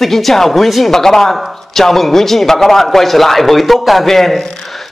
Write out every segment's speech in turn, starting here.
Xin kính chào quý chị và các bạn. Chào mừng quý chị và các bạn quay trở lại với Top KVN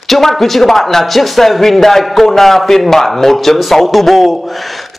Trước mắt quý chị các bạn là chiếc xe Hyundai Kona phiên bản 1.6 Turbo.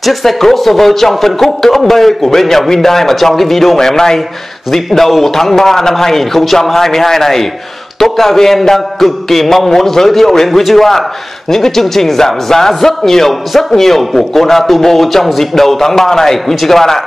Chiếc xe crossover trong phân khúc cỡ B của bên nhà Hyundai mà trong cái video ngày hôm nay, Dịp đầu tháng 3 năm 2022 này, Top KVN đang cực kỳ mong muốn giới thiệu đến quý chị các bạn những cái chương trình giảm giá rất nhiều rất nhiều của Kona Turbo trong dịp đầu tháng 3 này, quý chị các bạn ạ.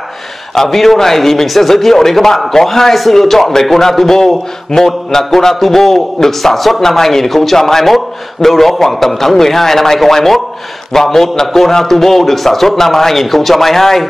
À, video này thì mình sẽ giới thiệu đến các bạn có hai sự lựa chọn về Kona Turbo một là Kona Turbo được sản xuất năm 2021 đâu đó khoảng tầm tháng 12 năm 2021 và một là Kona Turbo được sản xuất năm 2022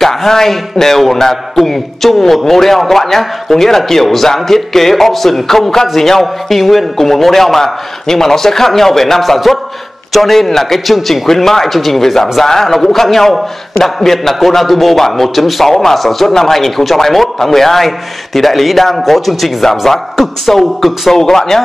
cả hai đều là cùng chung một model các bạn nhé. Có nghĩa là kiểu dáng thiết kế option không khác gì nhau y nguyên cùng một model mà. Nhưng mà nó sẽ khác nhau về năm sản xuất cho nên là cái chương trình khuyến mại, chương trình về giảm giá nó cũng khác nhau. Đặc biệt là Kona Turbo bản 1.6 mà sản xuất năm 2021 tháng 12 Thì đại lý đang có chương trình giảm giá cực sâu, cực sâu các bạn nhé.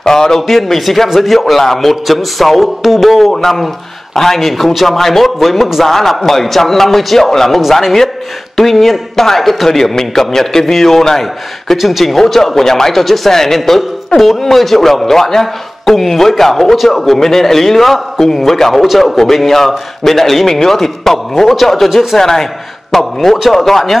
À, Đầu tiên mình xin phép giới thiệu là 1.6 Turbo năm 2021 với mức giá là 750 triệu là mức giá niêm yết. Tuy nhiên tại cái thời điểm mình cập nhật cái video này, cái chương trình hỗ trợ của nhà máy cho chiếc xe này lên tới 40 triệu đồng các bạn nhé cùng với cả hỗ trợ của bên đại lý nữa cùng với cả hỗ trợ của bên uh, bên đại lý mình nữa thì tổng hỗ trợ cho chiếc xe này tổng hỗ trợ các bạn nhé.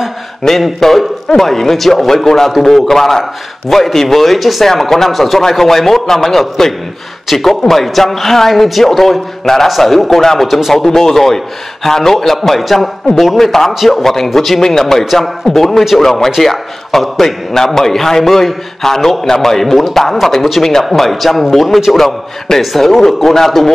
Nên tới 70 triệu với Cola Turbo các bạn ạ. Vậy thì với chiếc xe mà có năm sản xuất 2021 năm bánh ở tỉnh, chỉ có 720 triệu thôi là đã sở hữu Kona 1.6 Turbo rồi. Hà Nội là 748 triệu và thành phố Hồ Chí Minh là 740 triệu đồng anh chị ạ. Ở tỉnh là 720 Hà Nội là 748 và thành phố Hồ Chí Minh là 740 triệu đồng để sở hữu được Kona Turbo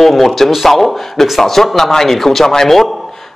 1.6 được sản xuất năm 2021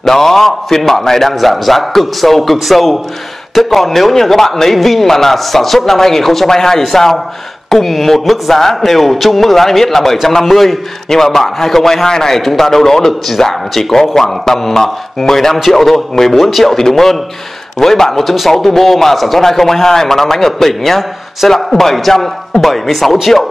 đó, phiên bản này đang giảm giá cực sâu cực sâu. Thế còn nếu như các bạn lấy Vin mà là sản xuất năm 2022 thì sao? Cùng một mức giá, đều chung mức giá này biết là 750 Nhưng mà bản 2022 này, chúng ta đâu đó được giảm chỉ có khoảng tầm à, 15 triệu thôi 14 triệu thì đúng hơn với bản 1.6 turbo mà sản xuất 2022 mà nó đánh ở tỉnh nhá sẽ là 776 triệu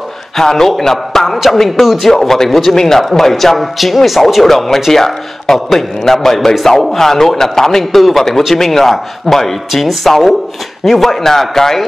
Hà Nội là 804 triệu và thành phố Hồ Chí Minh là 796 triệu đồng anh chị ạ. Ở tỉnh là 776, Hà Nội là 804 và thành phố Hồ Chí Minh là 796. Như vậy là cái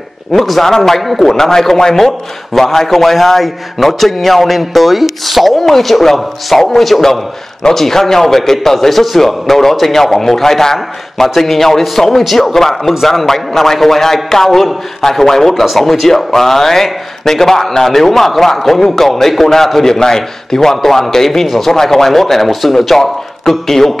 mức giá lăn bánh của năm 2021 và 2022 nó chênh nhau lên tới 60 triệu đồng 60 triệu đồng. Nó chỉ khác nhau về cái tờ giấy xuất xưởng, đâu đó chênh nhau khoảng 1-2 tháng, mà chênh đi nhau đến 60 triệu các bạn mức giá lăn bánh năm 2022 cao hơn 2021 là 60 triệu. Đấy. Nên các bạn là nếu mà các bạn có nhu cầu lấy Kona thời điểm này, thì hoàn toàn cái Vin sản xuất 2021 này là một sự lựa chọn cực kỳ ok.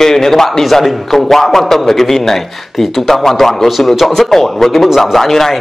Nếu các bạn đi gia đình không quá quan tâm về cái Vin này, thì chúng ta hoàn toàn có sự lựa chọn rất ổn với cái mức giảm giá như này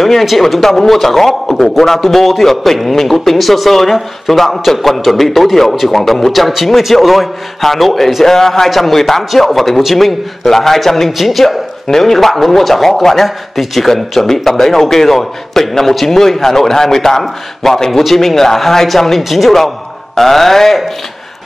nếu như anh chị mà chúng ta muốn mua trả góp của Kona Turbo thì ở tỉnh mình cũng tính sơ sơ nhé chúng ta cũng chỉ cần chuẩn bị tối thiểu chỉ khoảng tầm 190 triệu thôi. Hà Nội sẽ 218 triệu và thành phố Hồ Chí Minh là 209 triệu. Nếu như các bạn muốn mua trả góp các bạn nhé thì chỉ cần chuẩn bị tầm đấy là ok rồi. Tỉnh là 190 Hà Nội là 218 và thành phố Hồ Chí Minh là 209 triệu đồng. Đấy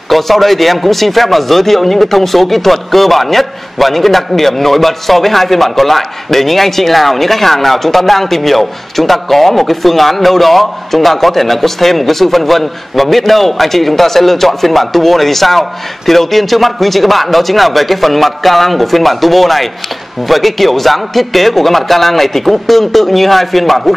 còn sau đây thì em cũng xin phép là giới thiệu những cái thông số kỹ thuật cơ bản nhất và những cái đặc điểm nổi bật so với hai phiên bản còn lại để những anh chị nào, những khách hàng nào chúng ta đang tìm hiểu, chúng ta có một cái phương án đâu đó, chúng ta có thể là có thêm một cái sự phân vân và biết đâu anh chị chúng ta sẽ lựa chọn phiên bản turbo này thì sao? Thì đầu tiên trước mắt quý chị các bạn đó chính là về cái phần mặt ca lăng của phiên bản turbo này. Về cái kiểu dáng thiết kế của cái mặt ca lăng này thì cũng tương tự như hai phiên bản hút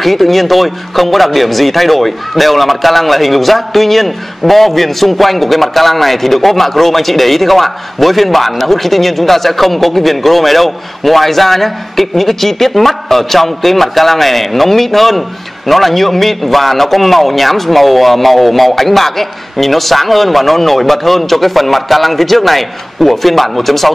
khí tự nhiên thôi, không có đặc điểm gì thay đổi, đều là mặt ca lăng là hình lục giác. Tuy nhiên, bo viền xung quanh của cái mặt ca lăng này thì được ốp mạ chrome anh chị để ý thế không ạ? Với phiên bản hút khí tự nhiên chúng ta sẽ không có cái viền chrome này đâu. Ngoài ra nhé cái, những cái chi tiết mắt ở trong cái mặt ca lăng này, này nó mịn hơn nó là nhựa mịn và nó có màu nhám, màu ờ, màu màu ánh bạc ấy. Nhìn nó sáng hơn và nó nổi bật hơn cho cái phần mặt ca lăng phía trước này của phiên bản 1.6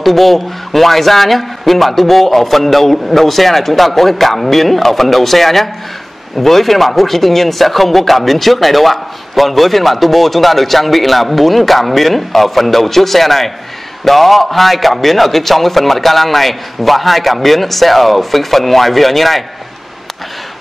turbo. Ngoài ra nhé phiên bản turbo ở phần đầu đầu xe này chúng ta có cái cảm biến ở phần đầu xe nhé với phiên bản hút khí tự nhiên sẽ không có cảm biến trước này đâu ạ. Còn với phiên bản turbo chúng ta được trang bị là bốn cảm biến ở phần đầu trước xe này. Đó, hai cảm biến ở cái trong cái phần mặt ca lăng này và hai cảm biến sẽ ở phần ngoài vỉa như này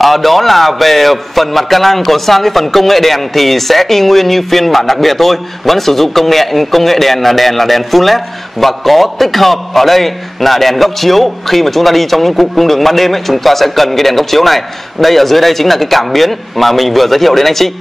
à, đó là về phần mặt ca năng. Còn sang cái phần công nghệ đèn thì sẽ y nguyên như phiên bản đặc biệt thôi. Vẫn sử dụng công nghệ công nghệ đèn là đèn là đèn full led. Và có tích hợp ở đây là đèn góc chiếu. Khi mà chúng ta đi trong những cung đường ban đêm ấy chúng ta sẽ cần cái đèn góc chiếu này. Đây ở dưới đây chính là cái cảm biến mà mình vừa giới thiệu đến anh chị.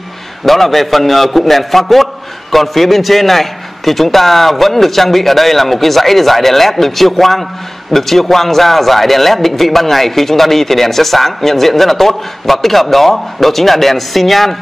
Đó là về phần ờ, cụm đèn pha cốt. Còn phía bên trên này thì chúng ta vẫn được trang bị ở đây là một cái dãy để giải đèn led được chia khoang, được chia khoang ra giải đèn led định vị ban ngày. Khi chúng ta đi thì đèn sẽ sáng, nhận diện rất là tốt. Và tích hợp đó đó chính là đèn xi nhan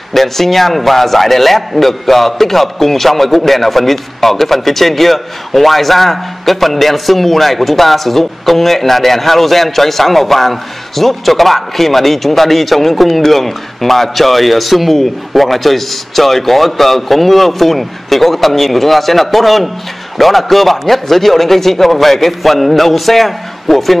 đèn xi nhan và giải đèn led được uh, tích hợp cùng trong cái cụm đèn ở phần ở cái phần phía trên kia. Ngoài ra cái phần đèn sương mù này của chúng ta sử dụng công nghệ là đèn halogen cho ánh sáng màu vàng giúp cho các bạn khi mà đi chúng ta đi trong những cung đường mà trời uh, sương mù hoặc là trời trời có uh, có mưa phùn thì có tầm nhìn của chúng ta sẽ là tốt hơn. Đó là cơ bản nhất giới thiệu đến các anh chị về cái phần đầu xe của phiên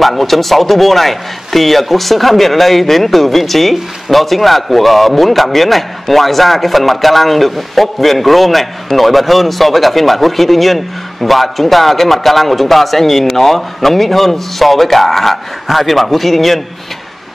bản 1.6 turbo này, thì à, có sự khác biệt ở đây đến từ vị trí, đó chính là của à, bốn cảm biến này. Ngoài ra, cái phần mặt ca lăng được ốp viền chrome này nổi bật hơn so với cả phiên bản hút khí tự nhiên. Và chúng ta, cái mặt ca lăng của chúng ta sẽ nhìn nó nó mịn hơn so với cả hai phiên bản hút khí tự nhiên.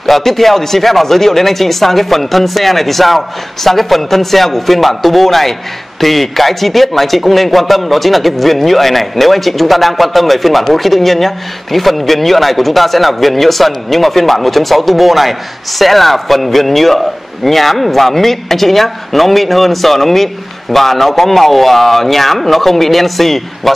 À, tiếp theo thì xin phép vào giới thiệu đến anh chị sang cái phần thân xe này thì sao? Sang cái phần thân xe của phiên bản turbo này thì cái chi tiết mà anh chị cũng nên quan tâm đó chính là cái viền nhựa này này. Nếu anh chị chúng ta đang quan tâm về phiên bản hút khí tự nhiên nhé thì cái phần viền nhựa này của chúng ta sẽ là viền nhựa sần nhưng mà phiên bản 1.6 turbo này sẽ là phần viền nhựa nhám và mịn anh chị nhé nó mịn hơn sờ nó mịn và nó có màu uh, nhám nó không bị đen xì và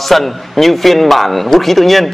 sần như phiên bản hút khí tự nhiên.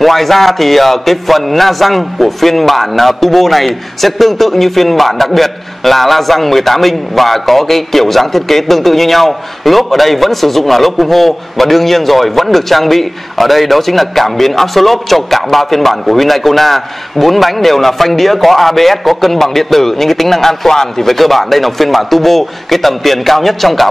Ngoài ra thì ờ, cái phần la răng của phiên bản ờ, turbo này sẽ tương tự như phiên bản đặc biệt là la răng 18 inch và có cái kiểu dáng thiết kế tương tự như nhau. Lốp ở đây vẫn sử dụng là lốp cung hô và đương nhiên rồi vẫn được trang bị ở đây đó chính là cảm biến áp suất lốp cho cả ba phiên bản của Hyundai Kona. Bốn bánh đều là phanh đĩa có ABS, có cân bằng điện tử nhưng cái tính năng an toàn thì về cơ bản đây là phiên bản turbo, cái tầm tiền cao nhất trong cả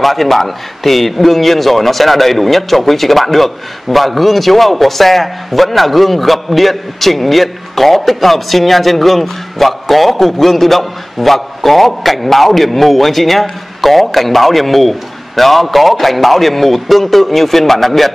ba phiên bản thì đương nhiên rồi nó sẽ là đầy đủ nhất cho quý chị các bạn được. Và gương chiếu hậu của xe vẫn là gương gương gập điện, chỉnh điện, có tích hợp xin nhan trên gương và có cụp gương tự động và có cảnh báo điểm mù, anh chị nhé. Có cảnh báo điểm mù. Đó, có cảnh báo điểm mù tương tự như phiên bản đặc biệt.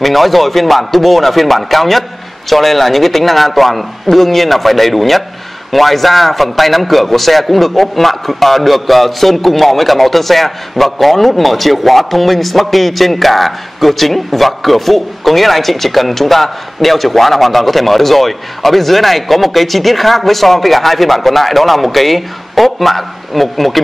Mình nói rồi, phiên bản turbo là phiên bản cao nhất, cho nên là những cái tính năng an toàn đương nhiên là phải đầy đủ nhất. Ngoài ra phần tay nắm cửa của xe cũng được ốp mạ à, được à, sơn cùng màu với cả màu thân xe và có nút mở chìa khóa thông minh Smart Key trên cả cửa chính và cửa phụ. Có nghĩa là anh chị chỉ cần chúng ta đeo chìa khóa là hoàn toàn có thể mở được rồi. Ở bên dưới này có một cái chi tiết khác với so với cả hai phiên bản còn lại đó là một cái ốp mạ một một cái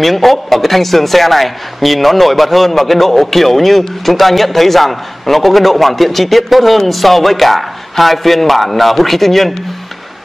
miếng ốp ở cái thanh sườn xe này nhìn nó nổi bật hơn và cái độ kiểu như chúng ta nhận thấy rằng nó có cái độ hoàn thiện chi tiết tốt hơn so với cả hai phiên bản à, hút khí tự nhiên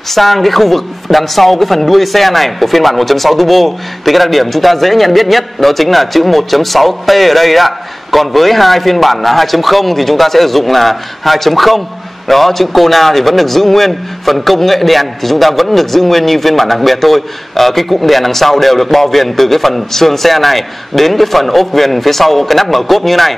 sang cái khu vực đằng sau cái phần đuôi xe này của phiên bản 1.6 turbo. Thì cái đặc điểm chúng ta dễ nhận biết nhất đó chính là chữ 1.6T ở đây đó còn với hai phiên bản là 2.0 thì chúng ta sẽ sử dụng là 2.0 đó chữ Kona thì vẫn được giữ nguyên. Phần công nghệ đèn thì chúng ta vẫn được giữ nguyên như phiên bản đặc biệt thôi. À, cái cụm đèn đằng sau đều được bo viền từ cái phần sườn xe này đến cái phần ốp viền phía sau cái nắp mở cốp như này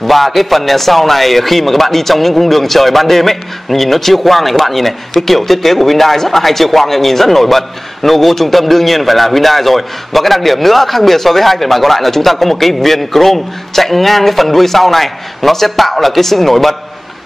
và cái phần đèn sau này, khi mà các bạn đi trong những cung đường trời ban đêm ấy, nhìn nó chia khoang này, các bạn nhìn này, cái kiểu thiết kế của Hyundai rất là hay chia khoang nhìn rất nổi bật. Logo trung tâm đương nhiên phải là Hyundai rồi. Và cái đặc điểm nữa khác biệt so với hai phiên bản còn lại là chúng ta có một cái viền chrome chạy ngang cái phần đuôi sau này. Nó sẽ tạo là cái sự nổi bật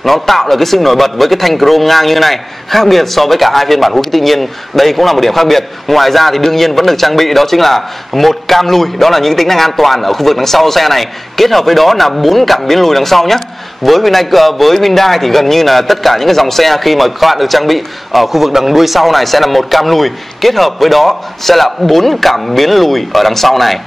nó tạo được cái sự nổi bật với cái thanh chrome ngang như này, khác biệt so với cả hai phiên bản vũ khí tự nhiên, đây cũng là một điểm khác biệt. Ngoài ra thì đương nhiên vẫn được trang bị, đó chính là một cam lùi. Đó là những tính năng an toàn ở khu vực đằng sau xe này. Kết hợp với đó là bốn cảm biến lùi đằng sau nhé với Hyundai ờ, với Hyundai thì gần như là tất cả những cái dòng xe khi mà các bạn được trang bị ở khu vực đằng đuôi sau này sẽ là một cam lùi. Kết hợp với đó sẽ là bốn cảm biến lùi ở đằng sau này.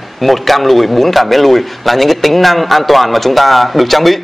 Một cam lùi, bốn cảm biến lùi là những cái tính năng an toàn mà chúng ta được trang bị.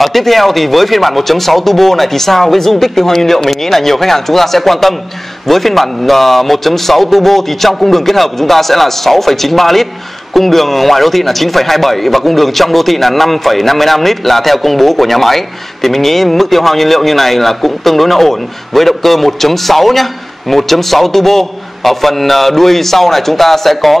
À, tiếp theo thì với phiên bản 1.6 turbo này thì sao? Với dung tích tiêu hao nhiên liệu? Mình nghĩ là nhiều khách hàng chúng ta sẽ quan tâm. Với phiên bản ờ, uh, 1.6 turbo thì trong cung đường kết hợp của chúng ta sẽ là 6,93 lít. Cung đường ngoài đô thị là 9,27 và cung đường trong đô thị là 5,55 lít là theo công bố của nhà máy. Thì mình nghĩ mức tiêu hao nhiên liệu như này là cũng tương đối là ổn. Với động cơ 1.6 nhá 1.6 turbo. Ở phần ờ, đuôi sau này chúng ta sẽ có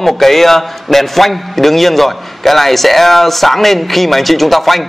một cái đèn phanh. Thì đương nhiên rồi cái này sẽ sáng lên khi mà anh chị chúng ta phanh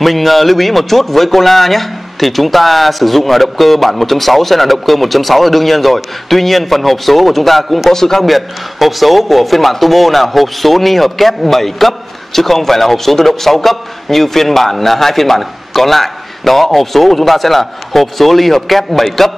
mình uh, lưu ý một chút với cola nhé thì chúng ta sử dụng là động cơ bản 1.6 sẽ là động cơ 1.6 là đương nhiên rồi. Tuy nhiên phần hộp số của chúng ta cũng có sự khác biệt. Hộp số của phiên bản turbo là hộp số ni hợp kép 7 cấp chứ không phải là hộp số tự động 6 cấp như phiên bản ờ, hai phiên bản còn lại. Đó, hộp số của chúng ta sẽ là hộp số ly hợp kép 7 cấp.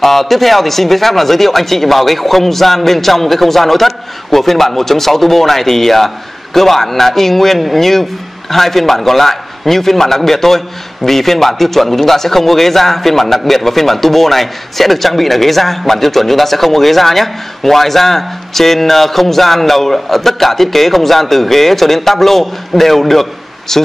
À, tiếp theo thì xin phép là giới thiệu anh chị vào cái không gian bên trong cái không gian nội thất của phiên bản 1.6 turbo này thì à, cơ bản là y nguyên như hai phiên bản còn lại như phiên bản đặc biệt thôi, vì phiên bản tiêu chuẩn của chúng ta sẽ không có ghế da, phiên bản đặc biệt và phiên bản turbo này sẽ được trang bị là ghế da, bản tiêu chuẩn chúng ta sẽ không có ghế da nhé. Ngoài ra, trên ờ, không gian đầu ờ, tất cả thiết kế không gian từ ghế cho đến tablo đều được sử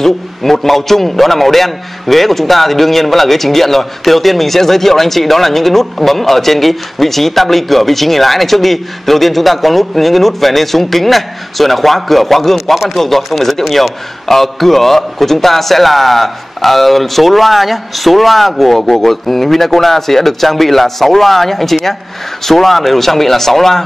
dụng một màu chung đó là màu đen. Ghế của chúng ta thì đương nhiên vẫn là ghế chỉnh điện rồi. Thì đầu tiên mình sẽ giới thiệu anh chị đó là những cái nút bấm ở trên cái vị trí tab ly cửa vị trí người lái này trước đi. Thì đầu tiên chúng ta có nút những cái nút về lên xuống kính này rồi là khóa cửa khóa gương quá quen thuộc rồi không phải giới thiệu nhiều. À, cửa của chúng ta sẽ là à, số loa nhé. Số loa của của của Vinacona sẽ được trang bị là 6 loa nhé anh chị nhé. Số loa đều được trang bị là 6 loa.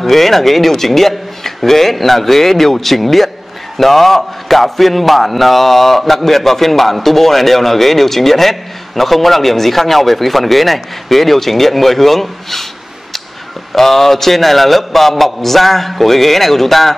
Ghế là ghế điều chỉnh điện. Ghế là ghế điều chỉnh điện đó cả phiên bản ờ, đặc biệt và phiên bản turbo này đều là ghế điều chỉnh điện hết. Nó không có đặc điểm gì khác nhau về cái phần ghế này. Ghế điều chỉnh điện 10 hướng. Uh, trên này là lớp uh, bọc da của cái ghế này của chúng ta.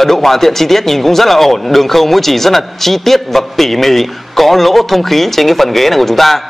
Uh, độ hoàn thiện chi tiết nhìn cũng rất là ổn. Đường khâu mũi chỉ rất là chi tiết và tỉ mỉ có lỗ thông khí trên cái phần ghế này của chúng ta.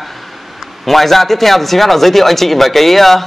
Ngoài ra tiếp theo thì xin phép là giới thiệu anh chị về cái uh,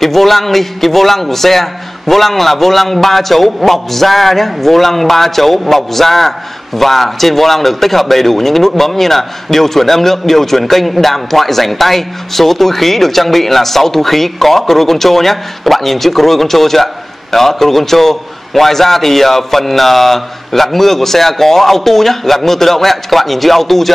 cái vô lăng đi cái vô lăng của xe vô lăng là vô lăng ba chấu bọc da nhé. Vô lăng ba chấu bọc da. Và trên vô lăng được tích hợp đầy đủ những cái nút bấm như là điều chuyển âm lượng, điều chuyển kênh, đàm thoại, rảnh tay. Số túi khí được trang bị là 6 túi khí có cruise control nhé. Các bạn nhìn chữ cruise control chưa ạ? Đó cruise control ngoài ra thì ờ, phần ờ, gạt mưa của xe có auto nhá, gạt mưa tự động đấy các bạn nhìn chữ auto chưa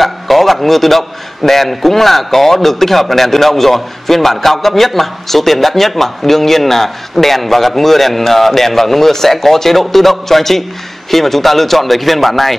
ạ? Có gạt mưa tự động. Đèn cũng là có được tích hợp là đèn tự động rồi. Phiên bản cao cấp nhất mà, số tiền đắt nhất mà. Đương nhiên là đèn và gạt mưa, đèn ờ, đèn và mưa sẽ có chế độ tự động cho anh chị. Khi mà chúng ta lựa chọn về cái phiên bản này.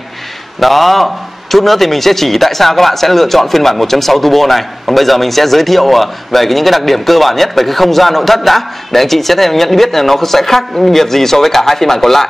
Đó Chút nữa thì mình sẽ chỉ tại sao các bạn sẽ lựa chọn phiên bản 1.6 turbo này. Còn bây giờ mình sẽ giới thiệu ờ, về những cái đặc điểm cơ bản nhất về cái không gian nội thất đã. Để anh chị sẽ thêm nhận biết là nó sẽ khác biệt gì so với cả hai phiên bản còn lại.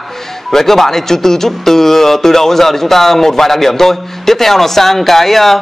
Về cơ bản thì từ từ chút từ từ đầu bây giờ thì chúng ta một vài đặc điểm thôi. Tiếp theo là sang cái ờ,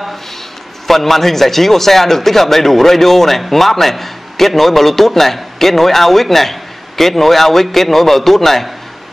phần màn hình giải trí của xe được tích hợp đầy đủ radio này, map này Kết nối bluetooth này, kết nối AUX này Kết nối AUX, kết nối bluetooth này.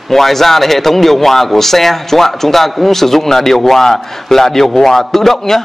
Ngoài ra thì hệ thống điều hòa của xe chúng ạ, chúng ta cũng sử dụng là điều hòa là điều hòa tự động nhé.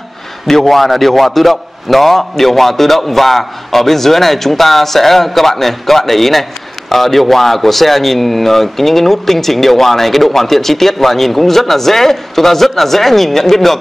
Điều hòa là điều hòa tự động. Đó, điều hòa tự động và ở bên dưới này chúng ta sẽ các bạn này, các bạn để ý này. À, điều hòa của xe nhìn uh, những cái nút tinh chỉnh điều hòa này cái độ hoàn thiện chi tiết và nhìn cũng rất là dễ chúng ta rất là dễ nhìn nhận biết được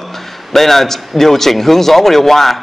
đây là điều chỉnh hướng gió của điều hòa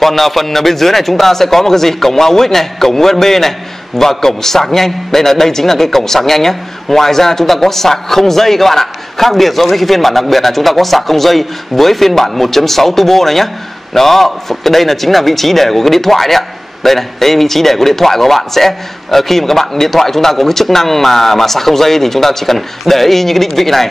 còn uh, phần bên dưới này chúng ta sẽ có một cái gì cổng AUX này cổng USB này và cổng sạc nhanh. Đây là, đây chính là cái cổng sạc nhanh nhé ngoài ra chúng ta có sạc không dây các bạn ạ. Khác biệt so với cái phiên bản đặc biệt là chúng ta có sạc không dây với phiên bản 1.6 turbo này nhé đó đây là chính là vị trí để của cái điện thoại đấy ạ. Đây này cái vị trí để của điện thoại của các bạn sẽ ờ, khi mà các bạn, điện thoại chúng ta có cái chức năng mà mà sạc không dây thì chúng ta chỉ cần để y những cái định vị này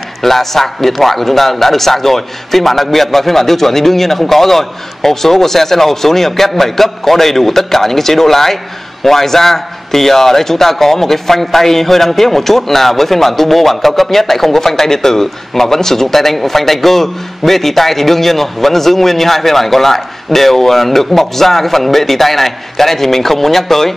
là sạc điện thoại của chúng ta đã được sạc rồi. Phiên bản đặc biệt và phiên bản tiêu chuẩn thì đương nhiên là không có rồi. Hộp số của xe sẽ là hộp số liên hợp kép 7 cấp, có đầy đủ tất cả những cái chế độ lái. Ngoài ra thì ờ, ở đây chúng ta có một cái phanh tay hơi đáng tiếc một chút là với phiên bản turbo bản cao cấp nhất lại không có phanh tay điện tử mà vẫn sử dụng tay, tay phanh tay cơ. Bệ tì tay thì đương nhiên rồi vẫn giữ nguyên như hai phiên bản còn lại đều ờ, được bọc ra cái phần bệ tì tay này. Cái này thì mình không muốn nhắc tới.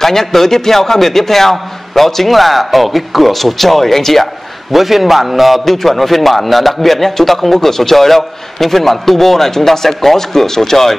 Cái nhắc tới tiếp theo khác biệt tiếp theo đó chính là ở cái cửa sổ trời anh chị ạ. Với phiên bản uh, tiêu chuẩn và phiên bản uh, đặc biệt nhé chúng ta không có cửa sổ trời đâu. Nhưng phiên bản turbo này chúng ta sẽ có cửa sổ trời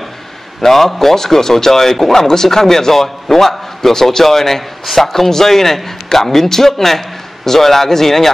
đó có cửa sổ trời cũng là một cái sự khác biệt rồi đúng không ạ? Cửa sổ trời này sạc không dây này cảm biến trước này rồi là cái gì nữa nhỉ?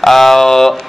À,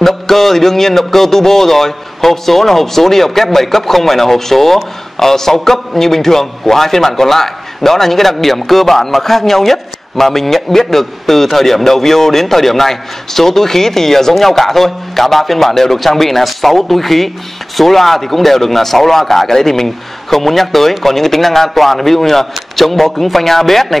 động cơ thì đương nhiên động cơ turbo rồi. Hộp số là hộp số đi học kép 7 cấp không phải là hộp số ờ, uh, 6 cấp như bình thường của hai phiên bản còn lại. Đó là những cái đặc điểm cơ bản mà khác nhau nhất mà mình nhận biết được từ thời điểm đầu video đến thời điểm này. Số túi khí thì à, giống nhau cả thôi. Cả ba phiên bản đều được trang bị là 6 túi khí. Số loa thì cũng đều được là 6 loa cả. Cái đấy thì mình không muốn nhắc tới. Còn những cái tính năng an toàn, ví dụ như là chống bó cứng phanh ABS này,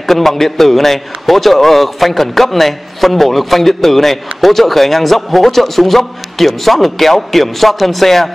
cân bằng điện tử này, hỗ trợ ờ, phanh khẩn cấp này, phân bổ lực phanh điện tử này, hỗ trợ khởi ngang dốc, hỗ trợ xuống dốc, kiểm soát lực kéo, kiểm soát thân xe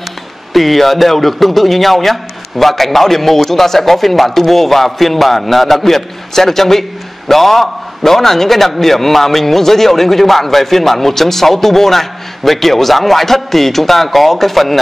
thì à, đều được tương tự như nhau nhé và cảnh báo điểm mù chúng ta sẽ có phiên bản turbo và phiên bản à, đặc biệt sẽ được trang bị đó đó là những cái đặc điểm mà mình muốn giới thiệu đến quý các bạn về phiên bản 1.6 turbo này. Về kiểu dáng ngoại thất thì chúng ta có cái phần uh,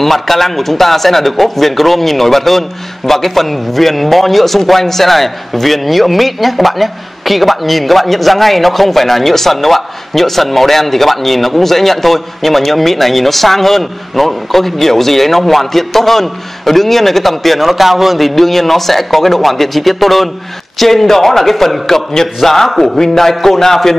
mặt ca lăng của chúng ta sẽ là được ốp viền chrome nhìn nổi bật hơn. Và cái phần viền bo nhựa xung quanh sẽ là viền nhựa mít nhé các bạn nhé. Khi các bạn nhìn các bạn nhận ra ngay nó không phải là nhựa sần đâu ạ. Nhựa sần màu đen thì các bạn nhìn nó cũng dễ nhận thôi. Nhưng mà nhựa mịn này nhìn nó sang hơn nó có cái kiểu gì đấy nó hoàn thiện tốt hơn. Và đương nhiên là cái tầm tiền nó, nó cao hơn thì đương nhiên nó sẽ có cái độ hoàn thiện chi tiết tốt hơn trên đó là cái phần cập nhật giá của Hyundai Kona phiên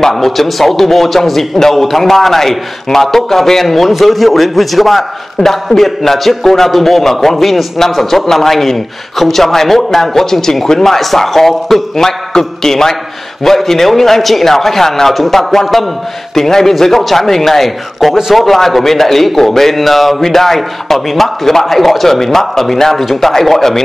bản 1.6 Turbo trong dịp đầu tháng 3 này mà Tokaven muốn giới thiệu đến quý vị các bạn. Đặc biệt là chiếc Kona Turbo mà con Vin năm sản xuất năm 2021 đang có chương trình khuyến mại xả kho cực mạnh, cực kỳ mạnh. Vậy thì nếu những anh chị nào khách hàng nào chúng ta quan tâm thì ngay bên dưới góc trái màn hình này có cái số hotline của bên đại lý của bên uh, Hyundai ở miền Bắc thì các bạn hãy gọi cho ở miền Bắc, ở miền Nam thì chúng ta hãy gọi ở miền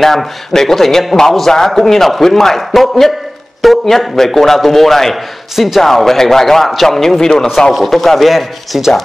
Nam để có thể nhận báo giá cũng như là khuyến mại tốt tốt nhất tốt nhất về Konatubo này. Xin chào và hẹn gặp lại các bạn trong những video lần sau của Top VN. Xin chào.